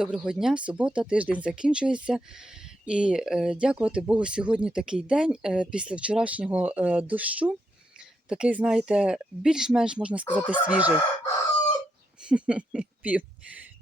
Доброго дня, субота, тиждень закінчується. І е, дякувати Богу, сьогодні такий день е, після вчорашнього е, дощу. Такий, знаєте, більш-менш можна сказати, свіжий. Пів.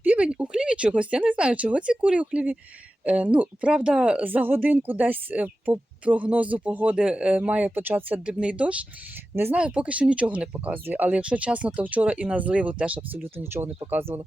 Півень у хліві чогось. Я не знаю, чого ці кури у хліві. Е, ну, правда, за годинку десь е, по прогнозу погоди е, має початися дрібний дощ. Не знаю, поки що нічого не показує. Але якщо чесно, то вчора і на зливу теж абсолютно нічого не показувало.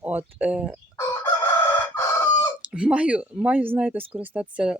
От, е, маю, маю, знаєте, скористатися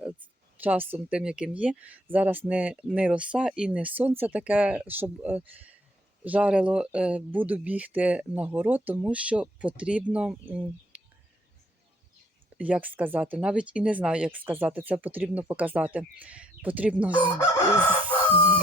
часом тим, яким є. Зараз не, не роса і не сонце таке, щоб е, жарило. Е, буду бігти на город, тому що потрібно, як сказати, навіть і не знаю, як сказати, це потрібно показати. Потрібно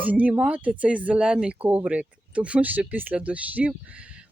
знімати цей зелений коврик, тому що після дощів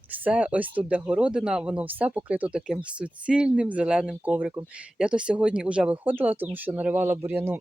все ось тут, де городина, воно все покрито таким суцільним зеленим ковриком. Я то сьогодні вже виходила, тому що наривала бур'яну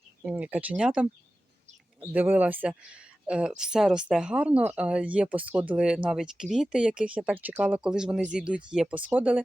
каченятам, дивилася. е, Все росте гарно, е, є посходили навіть квіти, яких я так чекала, коли ж вони зійдуть, є посходили.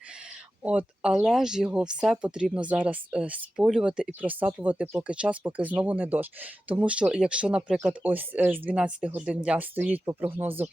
От, але ж його все потрібно зараз е, сполювати і просапувати поки час, поки знову не дощ. Тому що, якщо, наприклад, ось е, з 12 годин дня стоїть по прогнозу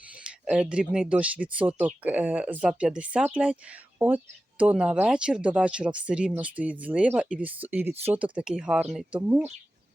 е, дрібний дощ відсоток за 50 ледь, от, то на вечір до вечора все рівно стоїть злива і відсоток такий гарний. Тому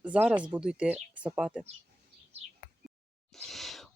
зараз буду йти сапати.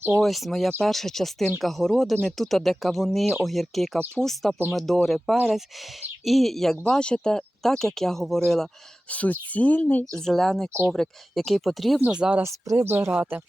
Ось моя перша частинка городини. Тут де кавуни, огірки, капуста, помидори, перець. І як бачите, так як я говорила, суцільний зелений коврик, який потрібно зараз прибирати.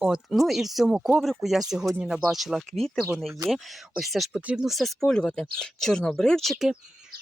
От. Ну і в цьому коврику я сьогодні набачила квіти, вони є. Ось це ж потрібно все сполювати. Чорнобривчики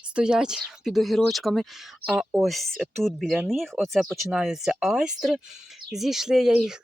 стоять під огірочками. А ось тут біля них оце починаються айстри. Зійшли я їх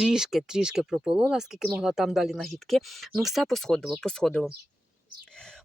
трішки, трішки прополола, скільки могла там далі нагідки. Ну, все посходило, посходило.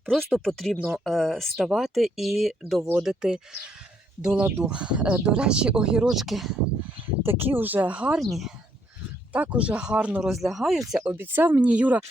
Просто потрібно е, ставати і доводити до ладу. Е, до речі, огірочки такі вже гарні, так уже гарно розлягаються. Обіцяв мені Юра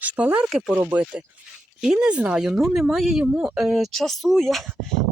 шпалерки поробити. І не знаю, ну немає йому е, часу. Я,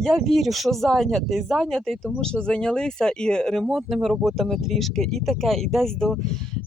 я вірю, що зайнятий, зайнятий, тому що зайнялися і ремонтними роботами трішки, і таке, і десь до,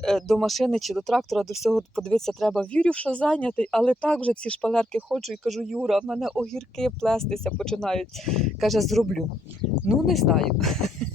е, до машини чи до трактора, до всього подивитися треба. Вірю, що зайнятий, але так вже ці шпалерки хочу і кажу, Юра, в мене огірки плестися починають. Каже, зроблю. Ну, не знаю.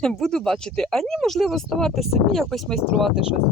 Буду бачити. А ні, можливо, ставати самі якось майструвати щось.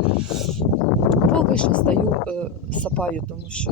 Поки що стаю е, сапаю, тому що,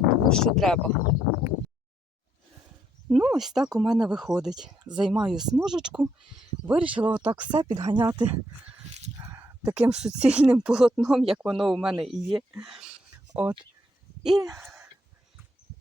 тому що треба. Ну, ось так у мене виходить. Займаю смужечку, вирішила отак все підганяти таким суцільним полотном, як воно у мене і є. От. І,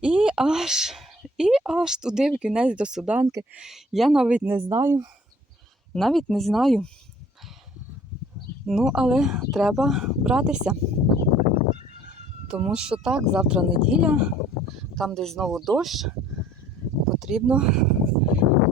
і аж, і аж туди в кінець до суданки. Я навіть не знаю, навіть не знаю. Ну, але треба братися. Тому що так, завтра неділя, там десь знову дощ, потрібно,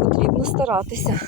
потрібно старатися.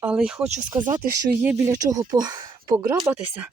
Але й хочу сказати, що є біля чого по- пограбатися.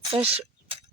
Це ж,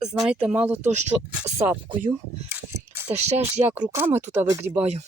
знаєте, мало то, що сапкою. Та ще ж як руками тут вигрібаю.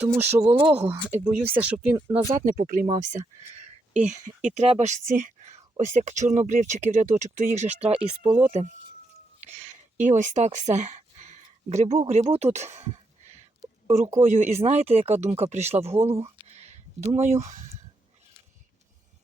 Тому що волого, і боюся, щоб він назад не поприймався. І, і треба ж ці, ось як чорнобривчики в рядочок, то їх же ж треба і сполоти. І ось так все. Грибу, грибу тут рукою. І знаєте, яка думка прийшла в голову? Думаю,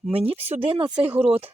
мені б сюди на цей город.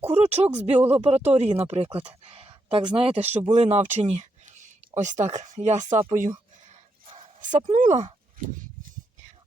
Курочок з біолабораторії, наприклад. Так, знаєте, що були навчені. Ось так я сапою сапнула,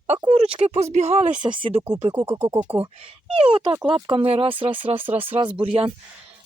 а курочки позбігалися всі докупи, ко-ко-ко-ко-ко. І отак лапками раз, раз, раз, раз, раз, бур'ян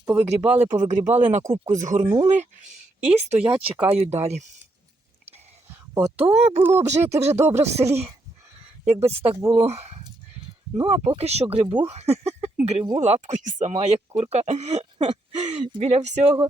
повигрібали, повигрібали, на кубку згорнули і стоять, чекають далі. Ото було б жити вже добре в селі, якби це так було. Ну, а поки що грибу, грибу лапкою сама, як курка біля всього.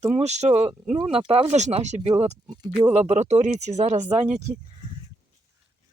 Тому що, ну, напевно ж, наші біолабораторії ці зараз зайняті,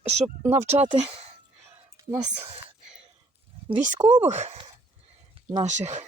щоб навчати нас військових наших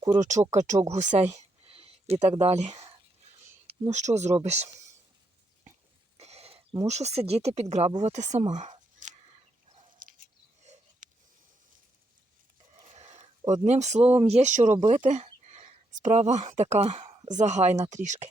курочок, качок, гусей і так далі. Ну, що зробиш? Мушу сидіти підграбувати сама. Одним словом, є що робити. Справа така загайна трішки.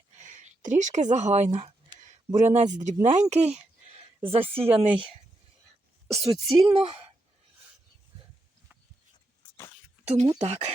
Трішки загайна. Бурянець дрібненький, засіяний суцільно. Тому так.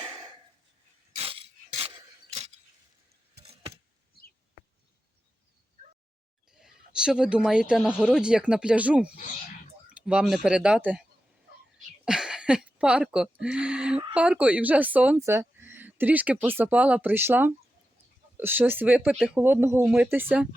Що ви думаєте на городі, як на пляжу? Вам не передати? Парко. Парко і вже сонце. Трішки посапала, прийшла щось випити, холодного умитися,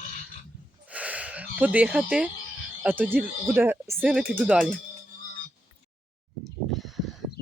подихати, а тоді буде сили піду далі.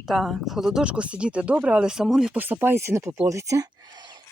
Так, в холодочку сидіти добре, але само не посапається, не пополиться.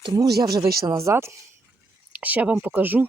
Тому ж я вже вийшла назад. Ще вам покажу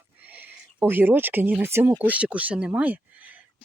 огірочки. Ні, на цьому кущику ще немає.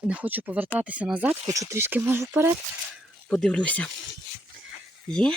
Не хочу повертатися назад, хочу трішки може вперед. Подивлюся. Є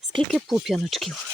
скільки пуп'яночків.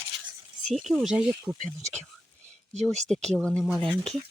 Скільки вже є пуп'яночків. І ось такі вони маленькі.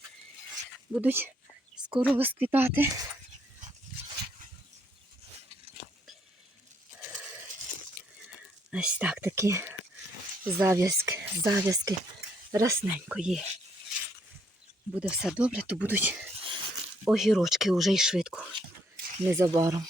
Будуть скоро розквітати. Ось так такі зав'язки, зав'язки расненько. Буде все добре, то будуть огірочки уже й швидко, незабаром.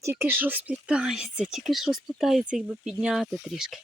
Тільки ж розплітається, тільки ж розплітається, якби підняти трішки.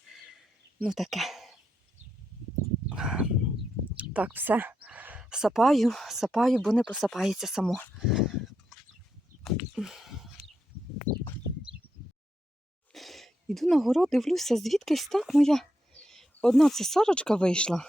Ну таке. Так, все. Сапаю, сапаю, бо не посапається само. Іду на город, дивлюся, звідкись так моя одна цесарочка вийшла.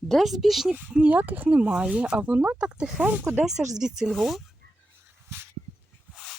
Десь більш ніяких немає, а вона так тихенько десь аж звідси льго.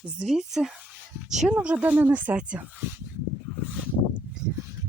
Звідси чином вже де не несеться.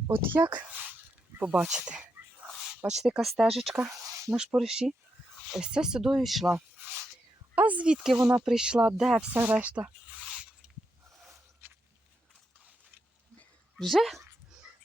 От як побачите? Бачите, яка стежечка на шпориші? Ось це сюди йшла. А звідки вона прийшла? Де вся решта? Вже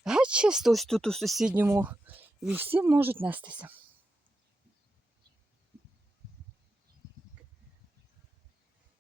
геть чисто ось тут у сусідньому і всі можуть нестися.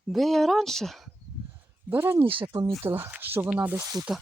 Би я раніше, би раніше помітила, що вона десь тут.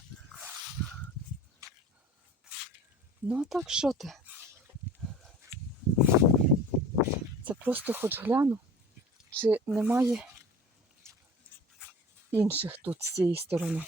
Ну а так що ти? Це просто хоч гляну, чи немає інших тут з цієї сторони.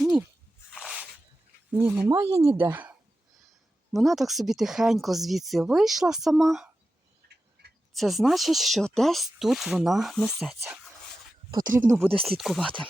Ні. Ні, немає ніде. Вона так собі тихенько звідси вийшла сама. Це значить, що десь тут вона несеться. Потрібно буде слідкувати.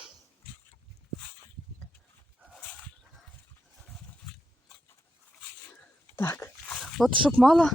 Так, от щоб мала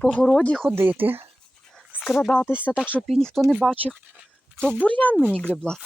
по городі ходити, скрадатися, так, щоб її ніхто не бачив, то бур'ян мені гребла.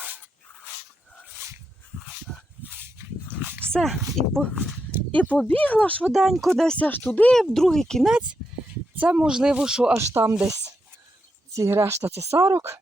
Все, і, по, і побігла швиденько десь аж туди, в другий кінець. Це можливо, що аж там десь ці решта цесарок,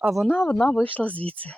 а вона вона вийшла звідси.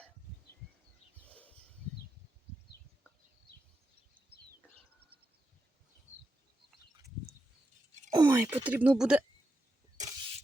Ой, потрібно буде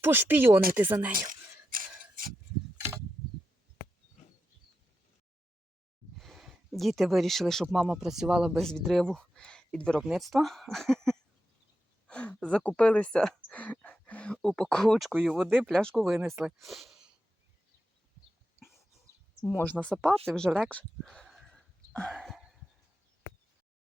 пошпійонити за нею. Діти вирішили, щоб мама працювала без відриву від виробництва. Закупилися упаковочкою води, пляшку винесли. Можна сапати, вже легше.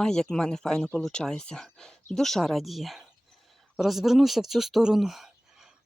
А як в мене файно виходить. Душа радіє. Розвернуся в цю сторону.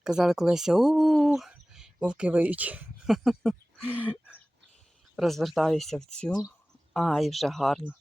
Казали колись, у вовки виють. Розвертаюся в цю. Ай, вже гарно.